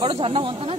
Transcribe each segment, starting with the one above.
बड़ा झरना होता ना?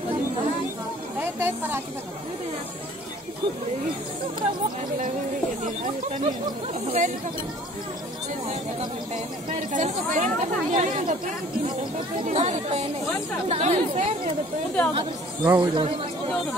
जाओ जाओ।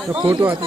तो फ़ोटो आते।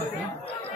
Gracias.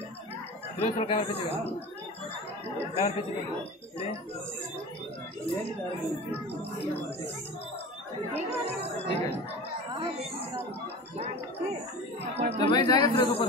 नहीं तुम्हारा कैमरा पीछे कैमरा पीछे तो भाई जाएगा फिर ऊपर।